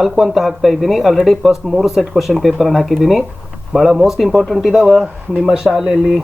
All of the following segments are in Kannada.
ನಾಲ್ಕು ಅಂತ ಹಾಕ್ತಾ ಇದ್ದೀನಿ. ಆಲ್ರೆಡಿ ಫಸ್ಟ್ ಮೂರು ಸೆಟ್ ಕ್ವಶನ್ ಪೇಪರನ್ನು ಹಾಕಿದ್ದೀನಿ. ಭಾಳ ಮೋಸ್ಟ್ ಇಂಪಾರ್ಟೆಂಟ್ ಇದಾವ. ನಿಮ್ಮ ಶಾಲೆಯಲ್ಲಿ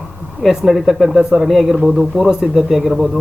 ಎಸ್ ನಡೀತಕ್ಕಂಥ ಸರಣಿ ಆಗಿರ್ಬೋದು, ಪೂರ್ವ ಸಿದ್ಧತೆ ಆಗಿರ್ಬೋದು,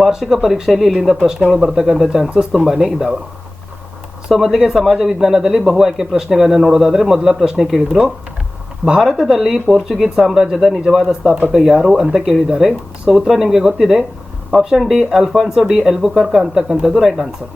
ವಾರ್ಷಿಕ ಪರೀಕ್ಷೆಯಲ್ಲಿ ಇಲ್ಲಿಂದ ಪ್ರಶ್ನೆಗಳು ಬರ್ತಕ್ಕಂಥ ಚಾನ್ಸಸ್ ತುಂಬಾ ಇದ್ದಾವೆ ಸೊ ಮೊದಲಿಗೆ ಸಮಾಜ ವಿಜ್ಞಾನದಲ್ಲಿ ಬಹು ಆಯ್ಕೆ ಪ್ರಶ್ನೆಗಳನ್ನು ನೋಡೋದಾದರೆ ಮೊದಲ ಪ್ರಶ್ನೆ ಕೇಳಿದರು. ಭಾರತದಲ್ಲಿ ಪೋರ್ಚುಗೀಸ್ ಸಾಮ್ರಾಜ್ಯದ ನಿಜವಾದ ಸ್ಥಾಪಕ ಯಾರು ಅಂತ ಕೇಳಿದ್ದಾರೆ. ಸೊ ಉತ್ತರ ನಿಮಗೆ ಗೊತ್ತಿದೆ. Option D Alfonso de Albuquerque ಅಂತಕ್ಕಂಥದ್ದು ರೈಟ್ ಆನ್ಸರ್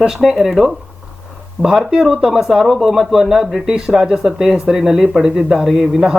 ಪ್ರಶ್ನೆ ಎರಡು. ಭಾರತೀಯರು ತಮ್ಮ ಸಾರ್ವಭೌಮತ್ವವನ್ನು ಬ್ರಿಟಿಷ್ ರಾಜಸತ್ತೆ ಹೆಸರಿನಲ್ಲಿ ಪಡೆದಿದ್ದಾರೆಯೇ ವಿನಃ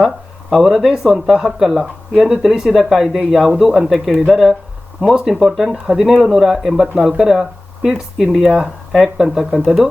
ಅವರದೇ ಸ್ವಂತ ಹಕ್ಕಲ್ಲ ಎಂದು ತಿಳಿಸಿದ ಕಾಯ್ದೆ ಯಾವುದು ಅಂತ ಕೇಳಿದರೆ, ಮೋಸ್ಟ್ ಇಂಪಾರ್ಟೆಂಟ್ ಹದಿನೇಳು ನೂರ ಎಂಬತ್ನಾಲ್ಕರ ಪಿಟ್ಸ್ ಇಂಡಿಯಾ ಆ್ಯಕ್ಟ್ ಅಂತಕ್ಕಂಥದ್ದು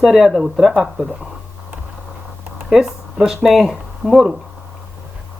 ಸರಿಯಾದ ಉತ್ತರ ಆಗ್ತದೆ. ಎಸ್, ಪ್ರಶ್ನೆ ಮೂರು.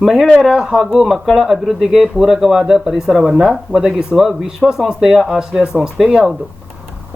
ಮಹಿಳೆಯರ ಹಾಗೂ ಮಕ್ಕಳ ಅಭಿವೃದ್ಧಿಗೆ ಪೂರಕವಾದ ಪರಿಸರವನ್ನು ಒದಗಿಸುವ ವಿಶ್ವಸಂಸ್ಥೆಯ ಆಶ್ರಯ ಸಂಸ್ಥೆ ಯಾವುದು?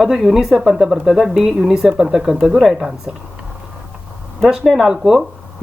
ಅದು ಯುನಿಸೆಫ್ ಅಂತ ಬರ್ತದೆ, ಡಿ ಯುನಿಸೆಫ್ ಅಂತಕ್ಕಂಥದ್ದು ರೈಟ್ ಆನ್ಸರ್ ಪ್ರಶ್ನೆ ನಾಲ್ಕು,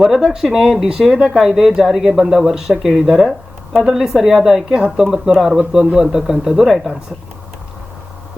ವರದಕ್ಷಿಣೆ ನಿಷೇಧ ಕಾಯ್ದೆ ಜಾರಿಗೆ ಬಂದ ವರ್ಷ ಕೇಳಿದರೆ ಅದರಲ್ಲಿ ಸರಿಯಾದ ಆಯ್ಕೆ ಹತ್ತೊಂಬತ್ತು ನೂರ ಅರವತ್ತೊಂದು ಅಂತಕ್ಕಂಥದ್ದು ರೈಟ್ ಆನ್ಸರ್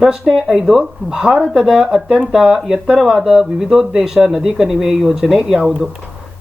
ಪ್ರಶ್ನೆ ಐದು, ಭಾರತದ ಅತ್ಯಂತ ಎತ್ತರವಾದ ವಿವಿಧೋದ್ದೇಶ ನದಿ ಕಣಿವೆ ಯೋಜನೆ ಯಾವುದು?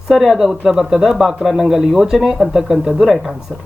ಸರಿಯಾದ ಉತ್ತರ ಬರ್ತದೆ ಬಾಕ್ರಾನಂಗಲ್ ಯೋಜನೆ ಅಂತಕ್ಕಂಥದ್ದು ರೈಟ್ ಆನ್ಸರ್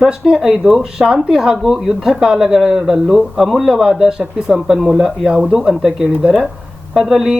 ಪ್ರಶ್ನೆ ಐದು, ಶಾಂತಿ ಹಾಗೂ ಯುದ್ಧ ಕಾಲಗಳಲ್ಲೂ ಅಮೂಲ್ಯವಾದ ಶಕ್ತಿ ಸಂಪನ್ಮೂಲ ಯಾವುದು ಅಂತ ಕೇಳಿದರೆ, ಅದರಲ್ಲಿ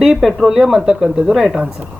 ಡಿ ಪೆಟ್ರೋಲಿಯಂ ಅಂತಕ್ಕಂಥದ್ದು ರೈಟ್ ಆನ್ಸರ್.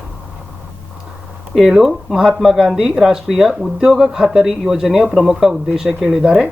ಏಳು, ಮಹಾತ್ಮ ಗಾಂಧಿ ರಾಷ್ಟ್ರೀಯ ಉದ್ಯೋಗ ಖಾತರಿ ಯೋಜನೆಯ ಪ್ರಮುಖ ಉದ್ದೇಶ ಕೇಳಿದ್ದಾರೆ.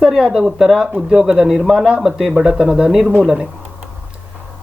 ಸರಿಯಾದ ಉತ್ತರ, ಉದ್ಯೋಗದ ನಿರ್ಮಾಣ ಮತ್ತು ಬಡತನದ ನಿರ್ಮೂಲನೆ.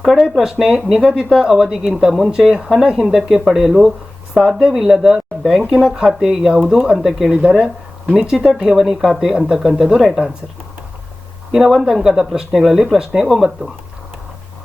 ಕಡೆ ಪ್ರಶ್ನೆ, ನಿಗದಿತ ಅವಧಿಗಿಂತ ಮುಂಚೆ ಹಣ ಹಿಂದಕ್ಕೆ ಪಡೆಯಲು ಸಾಧ್ಯವಿಲ್ಲದ ಬ್ಯಾಂಕಿನ ಖಾತೆ ಯಾವುದು ಅಂತ ಕೇಳಿದರೆ ನಿಶ್ಚಿತ ಠೇವಣಿ ಖಾತೆ ಅಂತಕ್ಕಂಥದ್ದು ರೈಟ್ ಆನ್ಸರ್ ಇನ್ನು ಒಂದು ಅಂಕದ ಪ್ರಶ್ನೆಗಳಲ್ಲಿ ಪ್ರಶ್ನೆ ಒಂಬತ್ತು.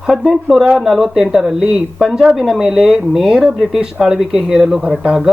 ಹದಿನೆಂಟುನೂರ ನಲವತ್ತೆಂಟರಲ್ಲಿ ಪಂಜಾಬಿನ ಮೇಲೆ ನೇರ ಬ್ರಿಟಿಷ್ ಆಳ್ವಿಕೆ ಹೇರಲು ಹೊರಟಾಗ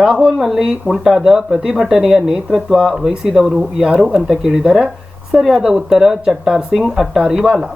ರಾಹುಲ್ನಲ್ಲಿ ಉಂಟಾದ ಪ್ರತಿಭಟನೆಯ ನೇತೃತ್ವ ವಹಿಸಿದವರು ಯಾರು ಅಂತ ಕೇಳಿದರೆ ಸರಿಯಾದ ಉತ್ತರ ಚಟ್ಟಾರ್ ಸಿಂಗ್ ಅಟ್ಟಾರಿವಾಲಾ.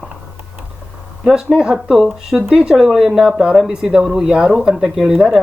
ಪ್ರಶ್ನೆ ಹತ್ತು, ಶುದ್ಧಿ ಚಳವಳಿಯನ್ನು ಪ್ರಾರಂಭಿಸಿದವರು ಯಾರು ಅಂತ ಕೇಳಿದರೆ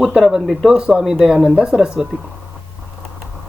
ಉತ್ತರ ಬಂದ್ಬಿಟ್ಟು ಸ್ವಾಮಿ ದಯಾನಂದ ಸರಸ್ವತಿ.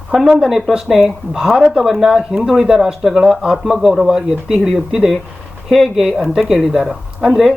ಹನ್ನೊಂದನೇ ಪ್ರಶ್ನೆ, ಭಾರತವನ್ನ ಹಿಂದುಳಿದ ರಾಷ್ಟ್ರಗಳ ಆತ್ಮಗೌರವ ಎತ್ತಿ ಹಿಡಿಯುತ್ತಿದೆ ಹೇಗೆ ಅಂತ ಕೇಳಿದ್ದಾರೆ ಅಂದ್ರೆ,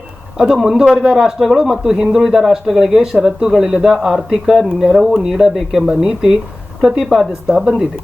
ಅದು ಮುಂದುವರಿದ ರಾಷ್ಟ್ರಗಳು ಮತ್ತು ಹಿಂದುಳಿದ ರಾಷ್ಟ್ರಗಳಿಗೆ ಷರತ್ತುಗಳಿಲ್ಲದ ಆರ್ಥಿಕ ನೆರವು ನೀಡಬೇಕೆಂಬ ನೀತಿ ಪ್ರತಿಪಾದಿಸ್ತಾ ಬಂದಿದೆ.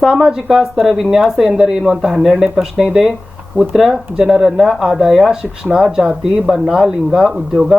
ಸಾಮಾಜಿಕ ಸ್ತರ ವಿನ್ಯಾಸ ಎಂದರೇನು ಅಂತ ಹನ್ನೆರಡನೇ ಪ್ರಶ್ನೆ ಇದೆ. ಉತ್ತರ, ಜನರನ್ನ ಆದಾಯ, ಶಿಕ್ಷಣ, ಜಾತಿ, ಬಣ್ಣ, ಲಿಂಗ, ಉದ್ಯೋಗ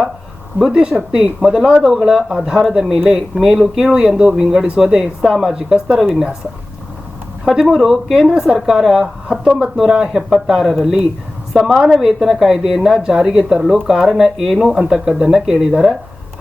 ಬುದ್ಧಿಶಕ್ತಿ ಮೊದಲಾದವುಗಳ ಆಧಾರದ ಮೇಲೆ ಮೇಲು ಕೀಳು ಎಂದು ವಿಂಗಡಿಸುವುದೇ ಸಾಮಾಜಿಕ ಸ್ತರ ವಿನ್ಯಾಸ. ಹದಿಮೂರು, ಕೇಂದ್ರ ಸರ್ಕಾರ ಹತ್ತೊಂಬತ್ತು ನೂರ ಎಪ್ಪತ್ತಾರರಲ್ಲಿ ಸಮಾನ ವೇತನ ಕಾಯ್ದೆಯನ್ನ ಜಾರಿಗೆ ತರಲು ಕಾರಣ ಏನು ಅಂತಕ್ಕದ್ದನ್ನ ಕೇಳಿದ್ದಾರೆ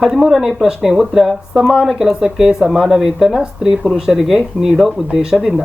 ಹದಿಮೂರನೇ ಪ್ರಶ್ನೆ ಉತ್ತರ, ಸಮಾನ ಕೆಲಸಕ್ಕೆ ಸಮಾನ ವೇತನ ಸ್ತ್ರೀ ಪುರುಷರಿಗೆ ನೀಡೋ ಉದ್ದೇಶದಿಂದ.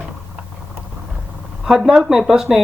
ಹದಿನಾಲ್ಕನೇ ಪ್ರಶ್ನೆ,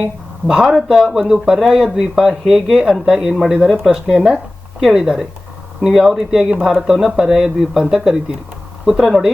ಭಾರತ ಒಂದು ಪರ್ಯಾಯ ದ್ವೀಪ ಹೇಗೆ ಅಂತ ಏನು ಮಾಡಿದ್ದಾರೆ ಪ್ರಶ್ನೆಯನ್ನ ಕೇಳಿದ್ದಾರೆ ನೀವು ಯಾವ ರೀತಿಯಾಗಿ ಭಾರತವನ್ನು ಪರ್ಯಾಯ ದ್ವೀಪ ಅಂತ ಕರಿತೀರಿ? ಉತ್ತರ ನೋಡಿ.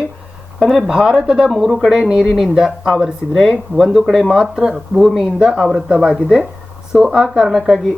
ಅಂದರೆ ಭಾರತದ ಮೂರು ಕಡೆ ನೀರಿನಿಂದ ಆವರಿಸಿದರೆ ಒಂದು ಕಡೆ ಮಾತ್ರ ಭೂಮಿಯಿಂದ ಆವೃತವಾಗಿದೆ ಸೊ ಆ ಕಾರಣಕ್ಕಾಗಿ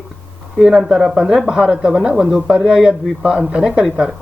ಏನಂತಾರಪ್ಪ ಅಂದರೆ ಭಾರತವನ್ನು ಒಂದು ಪರ್ಯಾಯ ದ್ವೀಪ ಅಂತಲೇ ಕರೀತಾರೆ.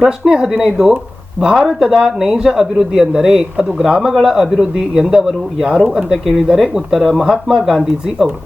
ಪ್ರಶ್ನೆ ಹದಿನೈದು. ಭಾರತದ ನೈಜ ಅಭಿವೃದ್ಧಿ ಎಂದರೆ ಅದು ಗ್ರಾಮಗಳ ಅಭಿವೃದ್ಧಿ ಎಂದವರು ಯಾರು ಅಂತ ಕೇಳಿದರೆ ಉತ್ತರ ಮಹಾತ್ಮ ಗಾಂಧೀಜಿ ಅವರು.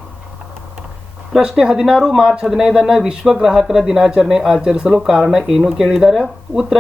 ಪ್ರಶ್ನೆ ಹದಿನಾರು ಮಾರ್ಚ್ ಹದಿನೈದನ್ನ ವಿಶ್ವ ಗ್ರಾಹಕರ ದಿನಾಚರಣೆ ಆಚರಿಸಲು ಕಾರಣ ಏನು ಕೇಳಿದ್ದಾರೆ? ಉತ್ತರ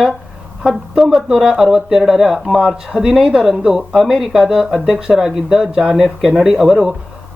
ಹತ್ತೊಂಬತ್ತು ನೂರ ಅರವತ್ತೆರಡರ ಮಾರ್ಚ್ ಹದಿನೈದರಂದು ಅಮೆರಿಕದ ಅಧ್ಯಕ್ಷರಾಗಿದ್ದ ಜಾನ್ ಎಫ್ ಕೆನಡಿ ಅವರು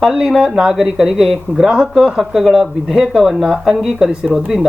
ಅಲ್ಲಿನ ನಾಗರಿಕರಿಗೆ ಗ್ರಾಹಕ ಹಕ್ಕುಗಳ ವಿಧೇಯಕವನ್ನು ಅಂಗೀಕರಿಸಿರೋದ್ರಿಂದ.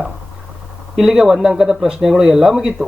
ಇಲ್ಲಿಗೆ ಒಂದು ಅಂಕದ ಪ್ರಶ್ನೆಗಳು ಎಲ್ಲ ಮುಗಿತು.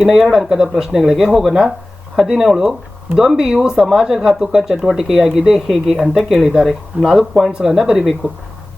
ಇನ್ನು ಎರಡು ಅಂಕದ ಪ್ರಶ್ನೆಗಳಿಗೆ ಹೋಗೋಣ. ಹದಿನೇಳು, ದೊಂಬಿಯು ಸಮಾಜಘಾತುಕ ಚಟುವಟಿಕೆಯಾಗಿದೆ ಹೇಗೆ ಅಂತ ಕೇಳಿದ್ದಾರೆ. ನಾಲ್ಕು ಪಾಯಿಂಟ್ಸ್ಗಳನ್ನು ಬರಿಬೇಕು.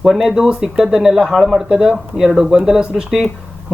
ಒಂದನೇದು ಸಿಕ್ಕದ್ದನ್ನೆಲ್ಲ ಹಾಳು ಮಾಡ್ತದ, ಎರಡು ಗೊಂದಲ ಸೃಷ್ಟಿ,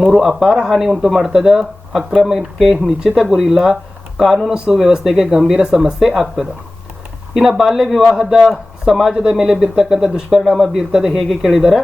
ಮೂರು ಅಪಾರ ಹಾನಿ ಉಂಟು ಮಾಡ್ತದ, ಅಕ್ರಮಕ್ಕೆ ನಿಶ್ಚಿತ ಗುರಿ ಇಲ್ಲ, ಕಾನೂನು ಸುವ್ಯವಸ್ಥೆಗೆ ಗಂಭೀರ ಸಮಸ್ಯೆ ಆಗ್ತದೆ. ಇನ್ನು ಬಾಲ್ಯ ವಿವಾಹದ ಸಮಾಜದ ಮೇಲೆ ಬೀರ್ತಕ್ಕಂಥ ದುಷ್ಪರಿಣಾಮ ಬೀರ್ತದೆ ಹೇಗೆ ಕೇಳಿದರೆ?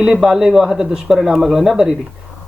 ಇಲ್ಲಿ ಬಾಲ್ಯ ವಿವಾಹದ ದುಷ್ಪರಿಣಾಮಗಳನ್ನು ಬರೀರಿ.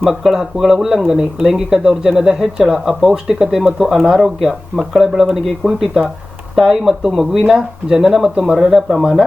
ಮಕ್ಕಳ ಹಕ್ಕುಗಳ ಉಲ್ಲಂಘನೆ, ಲೈಂಗಿಕ ದೌರ್ಜನ್ಯದ ಹೆಚ್ಚಳ, ಅಪೌಷ್ಟಿಕತೆ ಮತ್ತು ಅನಾರೋಗ್ಯ, ಮಕ್ಕಳ ಬೆಳವಣಿಗೆ ಕುಂಠಿತ, ತಾಯಿ ಮತ್ತು ಮಗುವಿನ ಜನನ ಮತ್ತು ಮರಣದ ಪ್ರಮಾಣ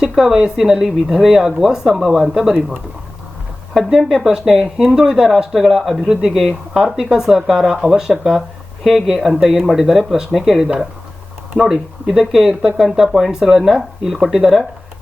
ಚಿಕ್ಕ ವಯಸ್ಸಿನಲ್ಲಿ ವಿಧವೆಯಾಗುವ ಸಂಭವ ಅಂತ ಬರೀಬಹುದು. ಹದಿನೆಂಟನೇ ಪ್ರಶ್ನೆ, ಹಿಂದುಳಿದ ರಾಷ್ಟ್ರಗಳ ಅಭಿವೃದ್ಧಿಗೆ ಆರ್ಥಿಕ ಸಹಕಾರ ಅವಶ್ಯಕ ಹೇಗೆ ಅಂತ ಏನು ಮಾಡಿದ್ದಾರೆ? ಪ್ರಶ್ನೆ ಕೇಳಿದ್ದಾರೆ. ನೋಡಿ, ಇದಕ್ಕೆ ಇರ್ತಕ್ಕಂಥ ಪಾಯಿಂಟ್ಸ್ಗಳನ್ನು ಇಲ್ಲಿ ಕೊಟ್ಟಿದ್ದಾರೆ.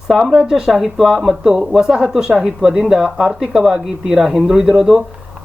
ಸಾಮ್ರಾಜ್ಯಶಾಹಿತ್ವ ಮತ್ತು ವಸಾಹತುಶಾಹಿತ್ವದಿಂದ ಆರ್ಥಿಕವಾಗಿ ತೀರಾ ಹಿಂದುಳಿದಿರೋದು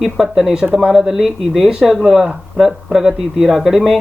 ಇಪ್ಪತ್ತನೇ ಶತಮಾನದಲ್ಲಿ ಈ ದೇಶಗಳ ಪ್ರ, ಪ್ರಗತಿ ತೀರಾ ಕಡಿಮೆ.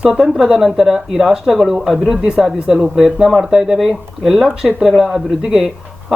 ಸ್ವತಂತ್ರದ ನಂತರ ಈ ರಾಷ್ಟ್ರಗಳು ಅಭಿವೃದ್ಧಿ ಸಾಧಿಸಲು ಪ್ರಯತ್ನ ಮಾಡ್ತಾ ಇದ್ದಾವೆ. ಎಲ್ಲ ಕ್ಷೇತ್ರಗಳ ಅಭಿವೃದ್ಧಿಗೆ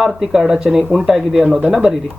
ಆರ್ಥಿಕ ಅಡಚಣೆ ಉಂಟಾಗಿದೆ ಅನ್ನೋದನ್ನು ಬರೀರಿ.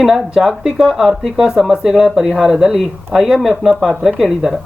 ಇನ್ನು ಜಾಗತಿಕ ಆರ್ಥಿಕ ಸಮಸ್ಯೆಗಳ ಪರಿಹಾರದಲ್ಲಿ ಐ ಎಂ ಎಫ್ನ ಪಾತ್ರ ಕೇಳಿದ್ದಾರೆ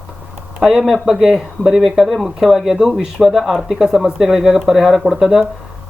ಐ ಎಂ ಎಫ್ ಬಗ್ಗೆ ಬರೀಬೇಕಾದ್ರೆ ಮುಖ್ಯವಾಗಿ ಅದು ವಿಶ್ವದ ಆರ್ಥಿಕ ಸಮಸ್ಯೆಗಳಿಗೆ ಪರಿಹಾರ ಕೊಡ್ತದ,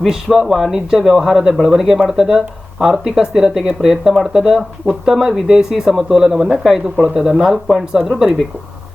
ವಿಶ್ವ ವಾಣಿಜ್ಯ ವ್ಯವಹಾರದ ಬೆಳವಣಿಗೆ ಮಾಡ್ತದ, ಆರ್ಥಿಕ ಸ್ಥಿರತೆಗೆ ಪ್ರಯತ್ನ ಮಾಡ್ತದ, ಉತ್ತಮ ವಿದೇಶಿ ಸಮತೋಲನವನ್ನು ಕಾಯ್ದುಕೊಳ್ತದ. ನಾಲ್ಕು ಪಾಯಿಂಟ್ಸ್ ಆದರೂ ಬರಿಬೇಕು.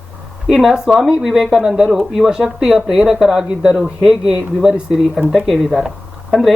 ಇನ್ನು ಸ್ವಾಮಿ ವಿವೇಕಾನಂದರು ಯುವ ಶಕ್ತಿಯ ಪ್ರೇರಕರಾಗಿದ್ದರು ಹೇಗೆ ವಿವರಿಸಿರಿ ಅಂತ ಕೇಳಿದ್ದಾರೆ. ಅಂದರೆ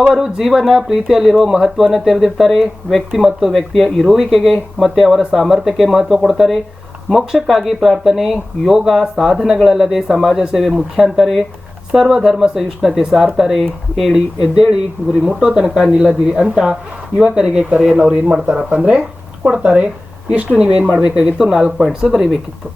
ಅವರು ಜೀವನ ಪ್ರೀತಿಯಲ್ಲಿರೋ ಮಹತ್ವವನ್ನು ತೆರೆದಿರ್ತಾರೆ, ವ್ಯಕ್ತಿ ಮತ್ತು ವ್ಯಕ್ತಿಯ ಇರುವಿಕೆಗೆ ಮತ್ತೆ ಅವರ ಸಾಮರ್ಥ್ಯಕ್ಕೆ ಮಹತ್ವ ಕೊಡ್ತಾರೆ. ಮೋಕ್ಷಕ್ಕಾಗಿ ಪ್ರಾರ್ಥನೆ, ಯೋಗ ಸಾಧನಗಳಲ್ಲದೆ ಸಮಾಜ ಸೇವೆ ಮುಖ್ಯ ಅಂತಾರೆ. ಸರ್ವಧರ್ಮ ಸಹಿಷ್ಣುತೆ ಸಾರ್ತಾರೆ. ಹೇಳಿ ಎದ್ದೇಳಿ, ಗುರಿ ಮುಟ್ಟೋ ತನಕ ನಿಲ್ಲದಿರಿ ಅಂತ ಯುವಕರಿಗೆ ಕರೆಯನ್ನು ಅವ್ರು ಏನು ಮಾಡ್ತಾರಪ್ಪ ಅಂದರೆ ಕೊಡ್ತಾರೆ. ಇಷ್ಟು ನೀವೇನು ಮಾಡಬೇಕಾಗಿತ್ತು? ನಾಲ್ಕು ಪಾಯಿಂಟ್ಸ್ ಬರೀಬೇಕಿತ್ತು.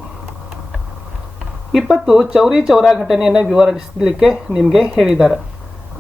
ಇಪ್ಪತ್ತು ಚೌರಿ ಚೌರ ಘಟನೆಯನ್ನು ವಿವರಿಸಲಿಕ್ಕೆ ನಿಮಗೆ ಹೇಳಿದ್ದಾರೆ.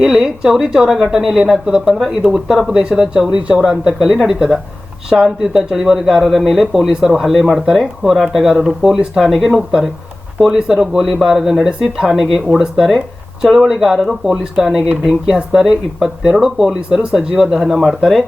ಇಲ್ಲಿ ಚೌರಿ ಚೌರ ಘಟನೆಯಲ್ಲಿ ಏನಾಗ್ತದಪ್ಪ ಅಂದ್ರೆ ಇದು ಉತ್ತರ ಪ್ರದೇಶದ ಚೌರಿ ಚೌರ ಅಂತ ಕಲಿ ನಡೀತದ. ಶಾಂತಿಯುತ ಚಳುವಳಿಗಾರರ ಮೇಲೆ ಪೊಲೀಸರು ಹಲ್ಲೆ ಮಾಡ್ತಾರೆ. ಹೋರಾಟಗಾರರು ಪೊಲೀಸ್ ಠಾಣೆಗೆ ನುಗ್ತಾರೆ. ಪೊಲೀಸರು ಗೋಲಿಬಾರನ್ನು ನಡೆಸಿ ಠಾಣೆಗೆ ಓಡಿಸ್ತಾರೆ. ಚಳುವಳಿಗಾರರು ಪೊಲೀಸ್ ಠಾಣೆಗೆ ಬೆಂಕಿ ಹಚ್ತಾರೆ. ಇಪ್ಪತ್ತೆರಡು ಪೊಲೀಸರು ಸಜೀವ ದಹನ ಮಾಡ್ತಾರೆ.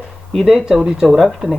ಇದೇ ಚೌರಿ ಚೌರ ಘಟನೆ.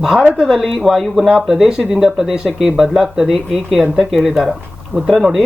ಭಾರತದಲ್ಲಿ ವಾಯುಗುಣ ಪ್ರದೇಶದಿಂದ ಪ್ರದೇಶಕ್ಕೆ ಬದಲಾಗ್ತದೆ ಏಕೆ ಅಂತ ಕೇಳಿದ್ದಾರೆ ಉತ್ತರ ನೋಡಿ,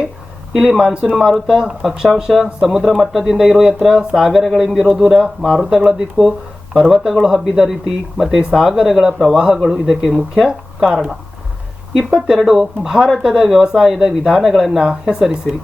ಇಲ್ಲಿ ಮಾನ್ಸೂನ್ ಮಾರುತ, ಅಕ್ಷಾಂಶ, ಸಮುದ್ರ ಮಟ್ಟದಿಂದ ಇರೋ ಎತ್ತರ, ಸಾಗರಗಳಿಂದ ಇರೋ ದೂರ, ಮಾರುತಗಳ ದಿಕ್ಕು, ಪರ್ವತಗಳು ಹಬ್ಬಿದ ರೀತಿ, ಮತ್ತೆ ಸಾಗರಗಳ ಪ್ರವಾಹಗಳು ಇದಕ್ಕೆ ಮುಖ್ಯ ಕಾರಣ. ಇಪ್ಪತ್ತೆರಡು, ಭಾರತದ ವ್ಯವಸಾಯದ ವಿಧಾನಗಳನ್ನು ಹೆಸರಿಸಿರಿ.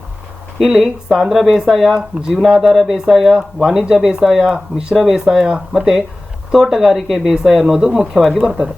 ಇಲ್ಲಿ ಸಾಂದ್ರ ಬೇಸಾಯ, ಜೀವನಾಧಾರ ಬೇಸಾಯ, ವಾಣಿಜ್ಯ ಬೇಸಾಯ, ಮಿಶ್ರ ಬೇಸಾಯ, ಮತ್ತು ತೋಟಗಾರಿಕೆ ಬೇಸಾಯ ಅನ್ನೋದು ಮುಖ್ಯವಾಗಿ ಬರ್ತದೆ.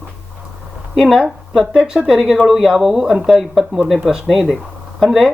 ಇನ್ನು ಪ್ರತ್ಯಕ್ಷ ತೆರಿಗೆಗಳು ಯಾವುವು ಅಂತ ಇಪ್ಪತ್ತ್ಮೂರನೇ ಪ್ರಶ್ನೆ ಇದೆ. ಅಂದರೆ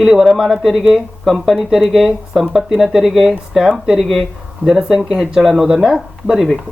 ಇಲ್ಲಿ ವರಮಾನ ತೆರಿಗೆ, ಕಂಪನಿ ತೆರಿಗೆ, ಸಂಪತ್ತಿನ ತೆರಿಗೆ, ಸ್ಟ್ಯಾಂಪ್ ತೆರಿಗೆ, ಜನಸಂಖ್ಯೆ ಹೆಚ್ಚಳ ಅನ್ನೋದನ್ನು ಬರಿಬೇಕು.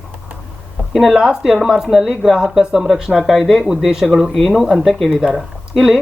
ಇನ್ನು ಲಾಸ್ಟ್ ಎರಡು ಮಾರ್ಚ್ನಲ್ಲಿ ಗ್ರಾಹಕ ಸಂರಕ್ಷಣಾ ಕಾಯ್ದೆ ಉದ್ದೇಶಗಳು ಏನು ಅಂತ ಕೇಳಿದ್ದಾರೆ ಇಲ್ಲಿ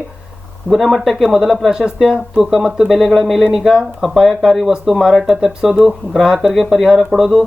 ಗುಣಮಟ್ಟಕ್ಕೆ ಮೊದಲ ಪ್ರಾಶಸ್ತ್ಯ, ತೂಕ ಮತ್ತು ಬೆಲೆಗಳ ಮೇಲೆ ನಿಗಾ, ಅಪಾಯಕಾರಿ ವಸ್ತು ಮಾರಾಟ ತಪ್ಪಿಸೋದು, ಗ್ರಾಹಕರಿಗೆ ಪರಿಹಾರ ಕೊಡೋದು,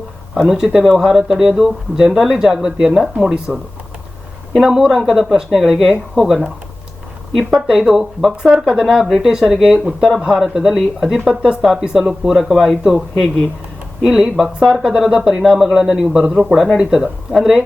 ಅನುಚಿತ ವ್ಯವಹಾರ ತಡೆಯೋದು, ಜನರಲ್ಲಿ ಜಾಗೃತಿಯನ್ನು ಮೂಡಿಸೋದು. ಇನ್ನು ಮೂರು ಅಂಕದ ಪ್ರಶ್ನೆಗಳಿಗೆ ಹೋಗೋಣ. ಇಪ್ಪತ್ತೈದು, ಬಕ್ಸರ್ ಕದನ ಬ್ರಿಟಿಷರಿಗೆ ಉತ್ತರ ಭಾರತದಲ್ಲಿ ಅಧಿಪತ್ಯ ಸ್ಥಾಪಿಸಲು ಪೂರಕವಾಯಿತು ಹೇಗೆ? ಇಲ್ಲಿ ಬಕ್ಸಾರ್ ಕದನದ ಪರಿಣಾಮಗಳನ್ನು ನೀವು ಬರೆದ್ರೂ ಕೂಡ ನಡೀತದೆ. ಅಂದರೆ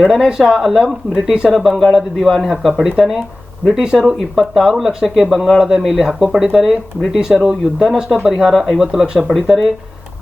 ಎರಡನೇ ಶಾ ಅಲಂ ಬ್ರಿಟಿಷರ ಬಂಗಾಳದ ದಿವಾನಿ ಹಕ್ಕ ಪಡಿತಾನೆ ಬ್ರಿಟಿಷರು ಇಪ್ಪತ್ತಾರು ಲಕ್ಷಕ್ಕೆ ಬಂಗಾಳದ ಮೇಲೆ ಹಕ್ಕು ಪಡಿತಾರೆ, ಬ್ರಿಟಿಷರು ಯುದ್ಧ ನಷ್ಟ ಪರಿಹಾರ ಐವತ್ತು ಲಕ್ಷ ಪಡಿತಾರೆ,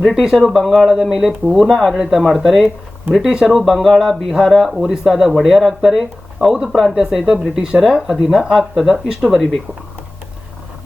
ಬ್ರಿಟಿಷರು ಬಂಗಾಳದ ಮೇಲೆ ಪೂರ್ಣ ಆಡಳಿತ ಮಾಡ್ತಾರೆ, ಬ್ರಿಟಿಷರು ಬಂಗಾಳ, ಬಿಹಾರ, ಒರಿಸ್ಸಾದ ಒಡೆಯರಾಗ್ತಾರೆ, ಔದು ಪ್ರಾಂತ್ಯ ಸಹಿತ ಬ್ರಿಟಿಷರ ಅಧೀನ ಆಗ್ತದ. ಇಷ್ಟು ಬರಿಬೇಕು.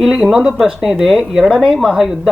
ಇಲ್ಲಿ ಇನ್ನೊಂದು ಪ್ರಶ್ನೆ ಇದೆ. ಎರಡನೇ ಮಹಾಯುದ್ಧ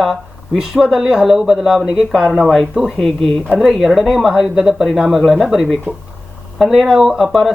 ವಿಶ್ವದಲ್ಲಿ ಹಲವು ಬದಲಾವಣೆಗೆ ಕಾರಣವಾಯಿತು. ಹೇಗೆ? ಅಂದರೆ ಎರಡನೇ ಮಹಾಯುದ್ಧದ ಪರಿಣಾಮಗಳನ್ನು ಬರಿಬೇಕು. ಅಂದರೆ ನಾವು ಅಪಾರ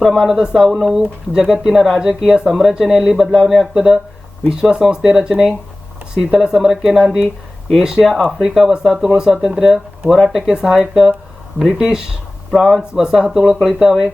ಪ್ರಮಾಣದ ಸಾವು ನೋವು ಜಗತ್ತಿನ ರಾಜಕೀಯ ಸಂರಚನೆಯಲ್ಲಿ ಬದಲಾವಣೆ ಆಗ್ತದ. ವಿಶ್ವಸಂಸ್ಥೆ ರಚನೆ, ಶೀತಲ ಸಮರಕ್ಕೆ ನಾಂದಿ, ಏಷ್ಯಾ, ಆಫ್ರಿಕಾ ವಸಾಹತುಗಳು ಸ್ವಾತಂತ್ರ್ಯ, ಹೋರಾಟಕ್ಕೆ ಸಹಾಯಕ, ಬ್ರಿಟಿಷ್, ಫ್ರಾನ್ಸ್ ವಸಾಹತುಗಳು ಕಳೀತಾವೆ.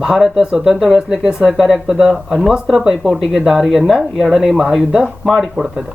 ಭಾರತ ಸ್ವತಂತ್ರ ಗಳಿಸಲಿಕ್ಕೆ ಸಹಕಾರಿ ಆಗ್ತದ. ಅಣ್ವಸ್ತ್ರ ಪೈಪೋಟಿಗೆ ದಾರಿಯನ್ನ ಎರಡನೇ ಮಹಾಯುದ್ಧ ಮಾಡಿಕೊಡ್ತದೆ.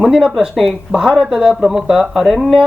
ಮುಂದಿನ ಪ್ರಶ್ನೆ, ಭಾರತದ ಪ್ರಮುಖ ಅರಣ್ಯ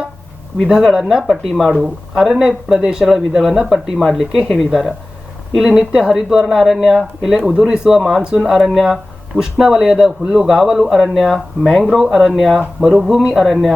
ವಿಧಗಳನ್ನು ಪಟ್ಟಿ ಮಾಡು. ಅರಣ್ಯ ಪ್ರದೇಶಗಳ ವಿಧಗಳನ್ನು ಪಟ್ಟಿ ಮಾಡಲಿಕ್ಕೆ ಹೇಳಿದ್ದಾರೆ ಇಲ್ಲಿ ನಿತ್ಯ ಹರಿದ್ವರ್ಣ ಅರಣ್ಯ, ಇಲ್ಲಿ ಉದುರಿಸುವ ಮಾನ್ಸೂನ್ ಅರಣ್ಯ, ಉಷ್ಣವಲಯದ ಹುಲ್ಲುಗಾವಲು ಅರಣ್ಯ, ಮ್ಯಾಂಗ್ರೋವ್ ಅರಣ್ಯ, ಮರುಭೂಮಿ ಅರಣ್ಯ,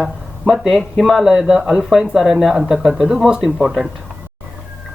ಮತ್ತೆ ಹಿಮಾಲಯದ ಅಲ್ಫೈನ್ಸ್ ಅರಣ್ಯ ಅಂತಕ್ಕಂಥದ್ದು ಮೋಸ್ಟ್ ಇಂಪಾರ್ಟೆಂಟ್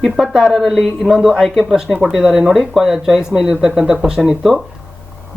ಇಪ್ಪತ್ತಾರರಲ್ಲಿ ಇನ್ನೊಂದು ಆಯ್ಕೆ ಪ್ರಶ್ನೆ ಕೊಟ್ಟಿದ್ದಾರೆ ನೋಡಿ ಚಾಯ್ಸ್ ಮೇಲೆ ಇರತಕ್ಕಂಥ ಕ್ವಶನ್ ಇತ್ತು.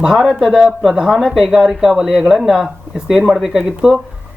ಭಾರತದ ಪ್ರಧಾನ ಕೈಗಾರಿಕಾ ವಲಯಗಳನ್ನು ಏನು ಮಾಡಬೇಕಾಗಿತ್ತು?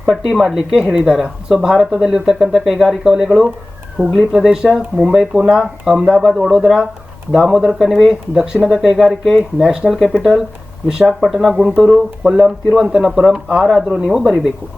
ಪಟ್ಟಿ ಮಾಡಲಿಕ್ಕೆ ಹೇಳಿದ್ದಾರೆ ಸೊ ಭಾರತದಲ್ಲಿರ್ತಕ್ಕಂಥ ಕೈಗಾರಿಕಾ ವಲಯಗಳು ಹುಗ್ಲಿ ಪ್ರದೇಶ, ಮುಂಬೈ, ಪುನಾ, ಅಹಮದಾಬಾದ್, ವಡೋದರಾ, ದಾಮೋದರ ಕಣಿವೆ, ದಕ್ಷಿಣದ ಕೈಗಾರಿಕೆ, ನ್ಯಾಷನಲ್ ಕ್ಯಾಪಿಟಲ್, ವಿಶಾಖಪಟ್ಟಣ, ಗುಂಟೂರು, ಕೊಲ್ಲಂ ತಿರುವಂತನಪುರಂ ಆರಾದರೂ ನೀವು ಬರೀಬೇಕು.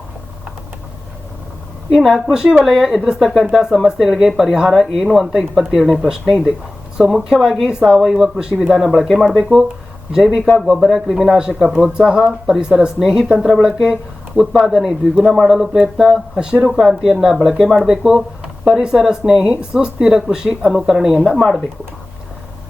ಇನ್ನು ಕೃಷಿ ವಲಯ ಎದುರಿಸ್ತಕ್ಕಂಥ ಸಮಸ್ಯೆಗಳಿಗೆ ಪರಿಹಾರ ಏನು ಅಂತ ಇಪ್ಪತ್ತೇಳನೇ ಪ್ರಶ್ನೆ ಇದೆ. ಸೊ, ಮುಖ್ಯವಾಗಿ ಸಾವಯವ ಕೃಷಿ ವಿಧಾನ ಬಳಕೆ ಮಾಡಬೇಕು. ಜೈವಿಕ ಗೊಬ್ಬರ, ಕ್ರಿಮಿನಾಶಕ ಪ್ರೋತ್ಸಾಹ, ಪರಿಸರ ಸ್ನೇಹಿ ತಂತ್ರ ಬಳಕೆ, ಉತ್ಪಾದನೆ ದ್ವಿಗುಣ ಮಾಡಲು ಪ್ರಯತ್ನ, ಹಸಿರು ಕ್ರಾಂತಿಯನ್ನ ಬಳಕೆ ಮಾಡಬೇಕು. ಪರಿಸರ ಸ್ನೇಹಿ ಸುಸ್ಥಿರ ಕೃಷಿ ಅನುಕರಣೆಯನ್ನ ಮಾಡಬೇಕು.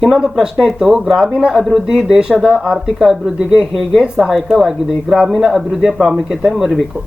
ಇನ್ನೊಂದು ಪ್ರಶ್ನೆ ಇತ್ತು, ಗ್ರಾಮೀಣ ಅಭಿವೃದ್ಧಿ ದೇಶದ ಆರ್ಥಿಕ ಅಭಿವೃದ್ಧಿಗೆ ಹೇಗೆ ಸಹಾಯಕವಾಗಿದೆ? ಗ್ರಾಮೀಣ ಅಭಿವೃದ್ಧಿಯ ಪ್ರಾಮುಖ್ಯತೆ ಮರಿಬೇಕು.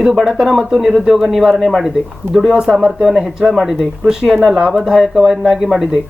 ಇದು ಬಡತನ ಮತ್ತು ನಿರುದ್ಯೋಗ ನಿವಾರಣೆ ಮಾಡಿದೆ. ದುಡಿಯುವ ಸಾಮರ್ಥ್ಯವನ್ನು ಹೆಚ್ಚಳ ಮಾಡಿದೆ. ಕೃಷಿಯನ್ನ ಲಾಭದಾಯಕವನ್ನಾಗಿ ಮಾಡಿದೆ.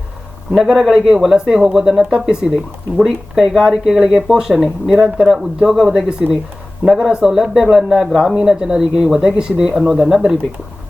ನಗರಗಳಿಗೆ ವಲಸೆ ಹೋಗೋದನ್ನು ತಪ್ಪಿಸಿದೆ. ಗುಡಿ ಕೈಗಾರಿಕೆಗಳಿಗೆ ಪೋಷಣೆ, ನಿರಂತರ ಉದ್ಯೋಗ ಒದಗಿಸಿದೆ. ನಗರ ಸೌಲಭ್ಯಗಳನ್ನು ಗ್ರಾಮೀಣ ಜನರಿಗೆ ಒದಗಿಸಿದೆ ಅನ್ನೋದನ್ನು ಬರಿಬೇಕು.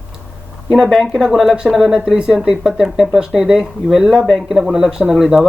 ಇನ್ನು ಬ್ಯಾಂಕಿನ ಗುಣಲಕ್ಷಣಗಳನ್ನು ತಿಳಿಸಿ ಅಂತ ಇಪ್ಪತ್ತೆಂಟನೇ ಪ್ರಶ್ನೆ ಇದೆ. ಇವೆಲ್ಲ ಬ್ಯಾಂಕಿನ ಗುಣಲಕ್ಷಣಗಳಿದಾವ.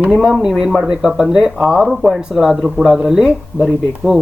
ಮಿನಿಮಮ್ ನೀವೇನು ಮಾಡಬೇಕಪ್ಪ ಅಂದರೆ ಆರು ಪಾಯಿಂಟ್ಸ್ಗಳಾದರೂ ಕೂಡ ಅದರಲ್ಲಿ ಬರಿಬೇಕು.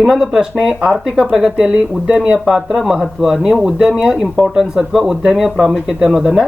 ಇನ್ನೊಂದು ಪ್ರಶ್ನೆ, ಆರ್ಥಿಕ ಪ್ರಗತಿಯಲ್ಲಿ ಉದ್ಯಮಿಯ ಪಾತ್ರ ಮಹತ್ವ. ನೀವು ಉದ್ಯಮಿಯ ಇಂಪಾರ್ಟೆನ್ಸ್ ಅಥವಾ ಉದ್ಯಮಿಯ ಪ್ರಾಮುಖ್ಯತೆ ಅನ್ನೋದನ್ನು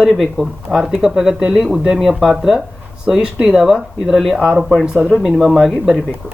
ಬರಿಬೇಕು. ಆರ್ಥಿಕ ಪ್ರಗತಿಯಲ್ಲಿ ಉದ್ಯಮಿಯ ಪಾತ್ರ ಸೊ ಇಷ್ಟು ಇದಾವ. ಇದರಲ್ಲಿ ಆರು ಪಾಯಿಂಟ್ಸ್ ಆದರೂ ಮಿನಿಮಮ್ ಆಗಿ ಬರಿಬೇಕು.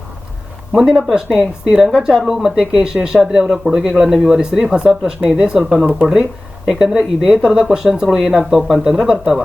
ಮುಂದಿನ ಪ್ರಶ್ನೆ, ಶ್ರೀ ರಂಗಚಾರ್ಲು ಮತ್ತೆ ಕೆ. ಶೇಷಾದ್ರಿ ಅವರ ಕೊಡುಗೆಗಳನ್ನು ವಿವರಿಸಿರಿ. ಹೊಸ ಪ್ರಶ್ನೆ ಇದೆ, ಸ್ವಲ್ಪ ನೋಡ್ಕೊಡ್ರಿ. ಯಾಕಂದ್ರೆ ಇದೇ ಥರದ ಕ್ವಶನ್ಸ್ಗಳು ಏನಾಗ್ತಾವಪ್ಪ ಅಂತಂದ್ರೆ ಬರ್ತಾವ.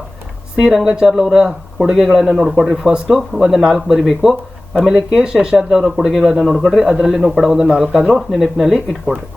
ಸಿ ರಂಗಚಾರ್ಲು ಅವರ ಕೊಡುಗೆಗಳನ್ನು ನೋಡ್ಕೊಡ್ರಿ ಫಸ್ಟು ಒಂದು ನಾಲ್ಕು ಬರಿಬೇಕು. ಆಮೇಲೆ ಕೆ. ಶೇಷಾದ್ರಿ ಅವರ ಕೊಡುಗೆಗಳನ್ನು ನೋಡ್ಕೊಡ್ರಿ. ಅದರಲ್ಲಿನೂ ಕೂಡ ಒಂದು ನಾಲ್ಕಾದರೂ ನೆನಪಿನಲ್ಲಿ ಇಟ್ಕೊಡ್ರಿ.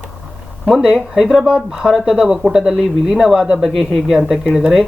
ಮುಂದೆ, ಹೈದರಾಬಾದ್ ಭಾರತದ ಒಕ್ಕೂಟದಲ್ಲಿ ವಿಲೀನವಾದ ಬಗೆ ಹೇಗೆ ಅಂತ ಕೇಳಿದರೆ,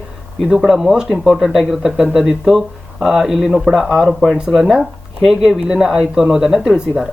ಇದು ಕೂಡ ಮೋಸ್ಟ್ ಇಂಪಾರ್ಟೆಂಟ್ ಆಗಿರತಕ್ಕಂಥದ್ದಿತ್ತು. ಇಲ್ಲಿನೂ ಕೂಡ ಆರು ಪಾಯಿಂಟ್ಸ್ಗಳನ್ನು ಹೇಗೆ ವಿಲೀನ ಆಯಿತು ಅನ್ನೋದನ್ನು ತಿಳಿಸಿದ್ದಾರೆ.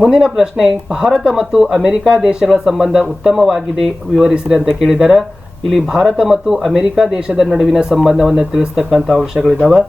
ಮುಂದಿನ ಪ್ರಶ್ನೆ, ಭಾರತ ಮತ್ತು ಅಮೆರಿಕ ದೇಶಗಳ ಸಂಬಂಧ ಉತ್ತಮವಾಗಿದೆ ವಿವರಿಸಿರಿ ಅಂತ ಕೇಳಿದ್ದಾರೆ ಇಲ್ಲಿ ಭಾರತ ಮತ್ತು ಅಮೆರಿಕ ದೇಶದ ನಡುವಿನ ಸಂಬಂಧವನ್ನು ತಿಳಿಸ್ತಕ್ಕಂಥ ಅಂಶಗಳಿದ್ದಾವೆ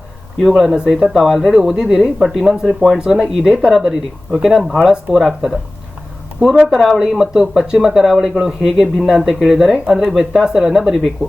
ಇವುಗಳನ್ನು ಸಹಿತ ತಾವು ಆಲ್ರೆಡಿ ಓದಿದ್ದೀರಿ ಬಟ್ ಇನ್ನೊಂದ್ಸರಿ ಪಾಯಿಂಟ್ಸ್ಗಳನ್ನ ಇದೇ ಥರ ಬರೀರಿ. ಓಕೆನಾ ಬಹಳ ಸ್ಕೋರ್ ಆಗ್ತದೆ. ಪೂರ್ವ ಕರಾವಳಿ ಮತ್ತು ಪಶ್ಚಿಮ ಕರಾವಳಿಗಳು ಹೇಗೆ ಭಿನ್ನ ಅಂತ ಕೇಳಿದರೆ, ಅಂದರೆ ವ್ಯತ್ಯಾಸಗಳನ್ನು ಬರಿಬೇಕು.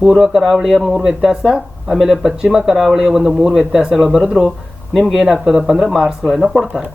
ಪೂರ್ವ ಕರಾವಳಿಯ ಮೂರು ವ್ಯತ್ಯಾಸ, ಆಮೇಲೆ ಪಶ್ಚಿಮ ಕರಾವಳಿಯ ಒಂದು ಮೂರು ವ್ಯತ್ಯಾಸಗಳು ಬರೆದ್ರು ನಿಮ್ಗೆ ಏನಾಗ್ತದಪ್ಪ ಅಂದ್ರೆ ಮಾರ್ಕ್ಸ್ಗಳನ್ನು ಕೊಡ್ತಾರೆ.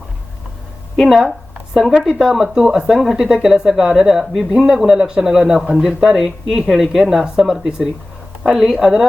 ಇನ್ನು ಸಂಘಟಿತ ಮತ್ತು ಅಸಂಘಟಿತ ಕೆಲಸಗಾರರ ವಿಭಿನ್ನ ಗುಣಲಕ್ಷಣಗಳನ್ನು ಹೊಂದಿರ್ತಾರೆ ಈ ಹೇಳಿಕೆಯನ್ನು ಸಮರ್ಥಿಸಿರಿ. ಅಲ್ಲಿ ಅದರ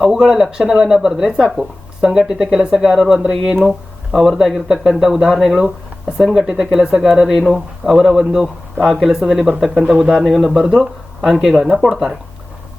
ಅವುಗಳ ಲಕ್ಷಣಗಳನ್ನು ಬರೆದ್ರೆ ಸಾಕು. ಸಂಘಟಿತ ಕೆಲಸಗಾರರು ಅಂದ್ರೆ ಏನು? ಅವರದಾಗಿರ್ತಕ್ಕಂಥ ಉದಾಹರಣೆಗಳು. ಅಸಂಘಟಿತ ಕೆಲಸಗಾರರೇನು? ಅವರ ಒಂದು ಆ ಕೆಲಸದಲ್ಲಿ ಬರ್ತಕ್ಕಂಥ ಉದಾಹರಣೆಗಳನ್ನು ಬರೆದು ಅಂಕೆಗಳನ್ನು ಕೊಡ್ತಾರೆ.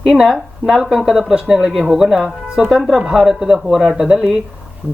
ಇನ್ನು ನಾಲ್ಕು ಅಂಕದ ಪ್ರಶ್ನೆಗಳಿಗೆ ಹೋಗೋಣ. ಸ್ವತಂತ್ರ ಭಾರತದ ಹೋರಾಟದಲ್ಲಿ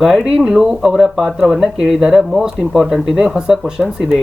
ಗೈಡಿನ್ ಲೂ ಅವರ ಪಾತ್ರವನ್ನ ಕೇಳಿದ್ದಾರೆ ಮೋಸ್ಟ್ ಇಂಪಾರ್ಟೆಂಟ್ ಇದೆ, ಹೊಸ ಕ್ವಶನ್ಸ್ ಇದೆ.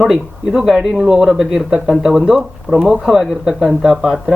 ನೋಡಿ, ಇದು ಗೈಡಿನ್ ಲೂ ಅವರ ಬಗ್ಗೆ ಇರತಕ್ಕಂಥ ಒಂದು ಪ್ರಮುಖವಾಗಿರ್ತಕ್ಕಂಥ ಪಾತ್ರ.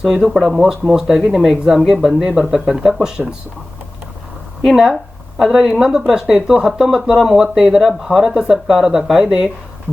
ಸೊ ಇದು ಕೂಡ ಮೋಸ್ಟ್ ಮೋಸ್ಟ್ ಆಗಿ ನಿಮ್ಮ ಎಕ್ಸಾಮ್ಗೆ ಬಂದೇ ಬರ್ತಕ್ಕಂಥ ಕ್ವಶನ್ಸ್ ಇನ್ನ, ಅದರಲ್ಲಿ ಇನ್ನೊಂದು ಪ್ರಶ್ನೆ ಇತ್ತು ಹತ್ತೊಂಬತ್ತು ನೂರ ಮೂವತ್ತೈದರ ಭಾರತ ಸರ್ಕಾರದ ಕಾಯ್ದೆ,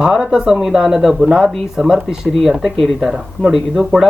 ಭಾರತ ಸಂವಿಧಾನದ ಬುನಾದಿ ಸಮರ್ಥಿಸಿರಿ ಅಂತ ಕೇಳಿದ್ದಾರೆ ನೋಡಿ, ಇದು ಕೂಡ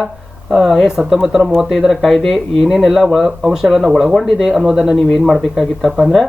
ಎಸ್ ಹತ್ತೊಂಬತ್ತು ನೂರ ಮೂವತ್ತೈದರ ಕಾಯ್ದೆ ಏನೇನೆಲ್ಲ ಒಳ ಅಂಶಗಳನ್ನು ಒಳಗೊಂಡಿದೆ ಅನ್ನೋದನ್ನು ನೀವೇನು ಮಾಡಬೇಕಾಗಿತ್ತಪ್ಪ ಅಂದ್ರೆ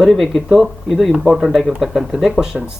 ಬರಿಬೇಕಿತ್ತು. ಇದು ಇಂಪಾರ್ಟೆಂಟ್ ಆಗಿರ್ತಕ್ಕಂಥದ್ದೇ ಕ್ವಶನ್ಸ್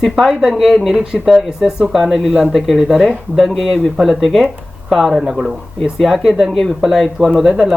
ಸಿಪಾಯಿ ದಂಗೆ ನಿರೀಕ್ಷಿತ ಯಶಸ್ಸು ಕಾಣಲಿಲ್ಲ ಅಂತ ಕೇಳಿದ್ದಾರೆ. ದಂಗೆಯ ವಿಫಲತೆಗೆ ಕಾರಣಗಳು. ಎಸ್, ಯಾಕೆ ದಂಗೆ ವಿಫಲ ಆಯಿತು ಅನ್ನೋದಲ್ಲ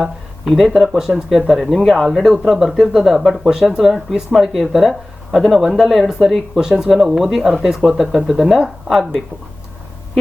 ಇದೇ ಥರ ಕ್ವಶನ್ಸ್ ಕೇಳ್ತಾರೆ. ನಿಮಗೆ ಆಲ್ರೆಡಿ ಉತ್ತರ ಬರ್ತಿರ್ತದ ಬಟ್ ಕ್ವಶನ್ಸ್ಗಳನ್ನ ಟ್ವಿಸ್ಟ್ ಮಾಡಿ ಕೇಳ್ತಾರೆ. ಅದನ್ನು ಒಂದಲ್ಲ ಎರಡು ಸರಿ ಕ್ವಶನ್ಸ್ಗಳನ್ನ ಓದಿ ಅರ್ಥೈಸ್ಕೊಳ್ತಕ್ಕಂಥದ್ದನ್ನು ಆಗಬೇಕು.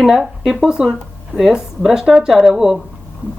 ಇನ್ನು ಟಿಪ್ಪು ಸುಲ್ ಎಸ್, ಭ್ರಷ್ಟಾಚಾರವು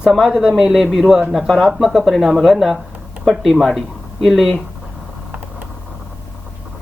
ಸಮಾಜದ ಮೇಲೆ ಬೀರುವ ನಕಾರಾತ್ಮಕ ಪರಿಣಾಮಗಳನ್ನ ಪಟ್ಟಿ ಮಾಡಿ. ಇಲ್ಲಿ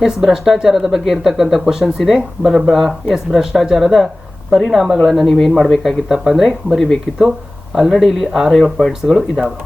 ಎಸ್, ಭ್ರಷ್ಟಾಚಾರದ ಬಗ್ಗೆ ಇರತಕ್ಕಂಥ ಕ್ವಶನ್ಸ್ ಇದೆ. ಬರ ಎಸ್, ಭ್ರಷ್ಟಾಚಾರದ ಪರಿಣಾಮಗಳನ್ನು ನೀವೇನು ಮಾಡಬೇಕಾಗಿತ್ತಪ್ಪ ಅಂದರೆ ಬರಿಬೇಕಿತ್ತು. ಆಲ್ರೆಡಿ ಇಲ್ಲಿ ಆರೇಳು ಪಾಯಿಂಟ್ಸ್ಗಳು ಇದಾವೆ.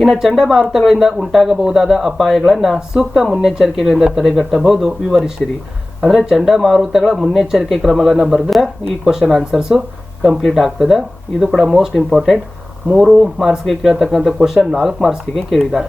ಇನ್ನು ಚಂಡಮಾರುತಗಳಿಂದ ಉಂಟಾಗಬಹುದಾದ ಅಪಾಯಗಳನ್ನು ಸೂಕ್ತ ಮುನ್ನೆಚ್ಚರಿಕೆಗಳಿಂದ ತಡೆಗಟ್ಟಬಹುದು ವಿವರಿಸಿರಿ. ಅಂದರೆ ಚಂಡಮಾರುತಗಳ ಮುನ್ನೆಚ್ಚರಿಕೆ ಕ್ರಮಗಳನ್ನು ಬರೆದ್ರೆ ಈ ಕ್ವಶನ್ ಆನ್ಸರ್ಸು ಕಂಪ್ಲೀಟ್ ಆಗ್ತದೆ. ಇದು ಕೂಡ ಮೋಸ್ಟ್ ಇಂಪಾರ್ಟೆಂಟ್ ಮೂರು ಮಾರ್ಕ್ಸ್ಗೆ ಕೇಳ್ತಕ್ಕಂಥ ಕ್ವಶನ್ ನಾಲ್ಕು ಮಾರ್ಕ್ಸ್ಗೆ ಕೇಳಿದ್ದಾರೆ.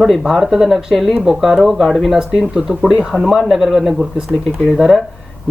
ನೋಡಿ, ಭಾರತದ ನಕ್ಷೆಯಲ್ಲಿ ಬೊಕಾರೋ ಗಾಡ್ವಿನಾಸ್ಟಿನ್ ತುತುಕುಡಿ, ಹನುಮಾನ್ ನಗರಗಳನ್ನು ಗುರುತಿಸಲಿಕ್ಕೆ ಕೇಳಿದ್ದಾರೆ.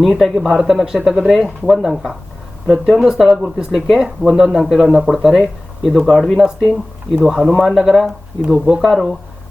ನೀಟಾಗಿ ಭಾರತ ನಕ್ಷೆ ತೆಗೆದ್ರೆ ಒಂದು ಅಂಕ. ಪ್ರತಿಯೊಂದು ಸ್ಥಳ ಗುರುತಿಸಲಿಕ್ಕೆ ಒಂದೊಂದು ಅಂಕಗಳನ್ನು ಕೊಡ್ತಾರೆ. ಇದು ಗಾಡ್ವಿನಾಸ್ಟಿನ್ ಇದು ಹನುಮಾನ್ ನಗರ, ಇದು ಬೊಕಾರೋ,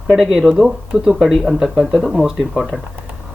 ಕಡೆಗೆ ಇರೋದು ತುತುಕಡಿ ಅಂತಕ್ಕಂಥದ್ದು ಮೋಸ್ಟ್ ಇಂಪಾರ್ಟೆಂಟ್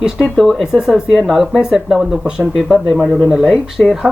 ಇಷ್ಟಿತ್ತು ಎಸ್ ಎಸ್ ಎಲ್ ಸಿಯ ನಾಲ್ಕನೇ ಸೆಟ್ನ ಒಂದು ಕ್ವಶನ್ ಪೇಪರ್ ದಯಮಾಡಿ ಲೈಕ್ ಶೇರ್ ಹಾಗೂ